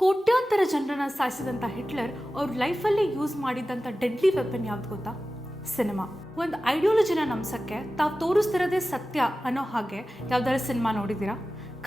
ಕೋಟ್ಯಾಂತರ ಜನರನ್ನ ಸಾಯಿಸಿದಂಥ ಹಿಟ್ಲರ್ ಅವ್ರ ಲೈಫಲ್ಲಿ ಯೂಸ್ ಮಾಡಿದ್ದಂಥ ಡೆಡ್ಲಿ ವೆಪನ್ ಯಾವ್ದು ಗೊತ್ತಾ? ಸಿನಿಮಾ. ಒಂದು ಐಡಿಯಾಲಜಿನ ನಂಬ್ಸಕ್ಕೆ ತಾವು ತೋರಿಸ್ತಿರೋದೇ ಸತ್ಯ ಅನ್ನೋ ಹಾಗೆ ಯಾವ್ದಾದ್ರು ಸಿನಿಮಾ ನೋಡಿದ್ದೀರಾ?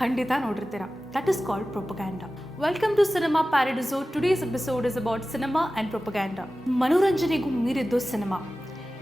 ಖಂಡಿತ ನೋಡಿರ್ತೀರಾ. That is called propaganda welcome to Cinema Paradiso today's episode is about cinema and propaganda ಮನೋರಂಜನೆಗೂ ಮೀರಿದ್ದು ಸಿನಿಮಾ.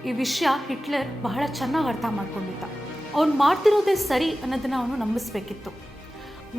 ಈ ವಿಷಯ ಹಿಟ್ಲರ್ ಬಹಳ ಚೆನ್ನಾಗಿ ಅರ್ಥ ಮಾಡ್ಕೊಂಡಿದ್ದ. ಅವ್ನು ಮಾಡ್ತಿರೋದೇ ಸರಿ ಅನ್ನೋದನ್ನ ಅವನು ನಂಬಿಸ್ಬೇಕಿತ್ತು.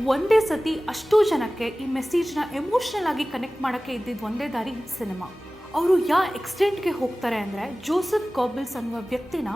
ಒಂದೇ ಸತಿ ಅಷ್ಟು ಜನಕ್ಕೆ ಈ ಮೆಸೇಜ್ನ ಎಮೋಷ್ನಲ್ ಆಗಿ ಕನೆಕ್ಟ್ ಮಾಡೋಕ್ಕೆ ಇದ್ದಿದ್ದು ಒಂದೇ ದಾರಿ ಸಿನಿಮಾ ಅವರು ಯಾ ಎಕ್ಸ್ಟೆಂಟ್ಗೆ ಹೋಗ್ತಾರೆ ಅಂದರೆ ಜೋಸೆಫ್ ಕಾಬಿಲ್ಸ್ ಅನ್ನುವ ವ್ಯಕ್ತಿನ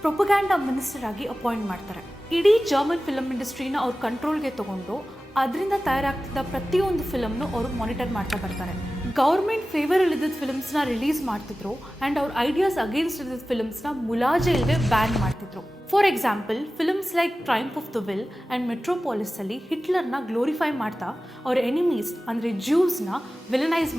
ಪ್ರೊಪಗ್ಯಾಂಡ ಮಿನಿಸ್ಟರ್ ಆಗಿ ಅಪಾಯಿಂಟ್ ಮಾಡ್ತಾರೆ. ಇಡೀ ಜರ್ಮನ್ ಫಿಲಮ್ ಇಂಡಸ್ಟ್ರಿನ ಅವ್ರ ಕಂಟ್ರೋಲ್ಗೆ ತಗೊಂಡು ಅದರಿಂದ ತಯಾರಾಗ್ತಿದ್ದ ಪ್ರತಿಯೊಂದು ಫಿಲಮ್ನು ಅವರು ಮಾನಿಟರ್ ಮಾಡ್ತಾ ಬರ್ತಾರೆ. ಗೌರ್ಮೆಂಟ್ ಫೇವರ್ ಇದ್ದಿದ್ದ ಫಿಲಮ್ಸ್ನ ರಿಲೀಸ್ ಮಾಡ್ತಿದ್ರು ಆ್ಯಂಡ್ ಅವ್ರ ಐಡಿಯಾಸ್ ಅಗೇನ್ಸ್ಟ್ ಇದ್ದಿದ್ದ ಫಿಲಮ್ಸ್ನ ಮುಲಾಜೆ ಇಲ್ಲದೆ ಬ್ಯಾನ್ ಮಾಡ್ತಿದ್ರು. For example films like triumph of the will and ಮೆಟ್ರೋಪಾಲಿಸಲ್ಲಿ ಹಿಟ್ಲರ್ನ ಗ್ಲೋರಿಫೈ ಮಾಡ್ತಾ ಅವ್ರ ಎನಿಮೀಸ್ ಅಂದರೆ ಜ್ಯೂಸ್ನ ವಿಲನೈಸ್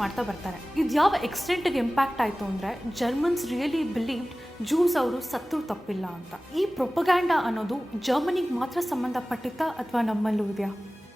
ಮಾಡ್ತಾ ಬರ್ತಾರೆ. ಇದು ಯಾವ ಎಕ್ಸ್ಟೆಂಟ್ಗೆ ಇಂಪ್ಯಾಕ್ಟ್ ಆಯಿತು ಅಂದರೆ ಜರ್ಮನ್ಸ್ ರಿಯಲಿ ಬಿಲೀವ್ಡ್ ಜ್ಯೂಸ್ ಅವರು ಸತ್ತು ತಪ್ಪಿಲ್ಲ ಅಂತ. ಈ ಪ್ರೊಪಗ್ಯಾಂಡ ಅನ್ನೋದು ಜರ್ಮನಿಗೆ ಮಾತ್ರ ಸಂಬಂಧಪಟ್ಟಿತ್ತ ಅಥವಾ ನಮ್ಮಲ್ಲೂ ಇದೆಯಾ?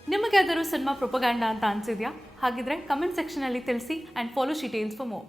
ನಿಮಗೆ ಯಾವ್ದಾದ್ರು ಸಿನಿಮಾ ಪ್ರೊಪಗಾಂಡ ಅಂತ ಅನ್ಸಿದ್ಯಾ? ಹಾಗಿದ್ರೆ ಕಮೆಂಟ್ ಸೆಕ್ಷನಲ್ಲಿ ತಿಳಿಸಿ ಆ್ಯಂಡ್ ಫಾಲೋ ಶೀಟೇಲ್ಸ್ ಫಾರ್ ಮೋರ್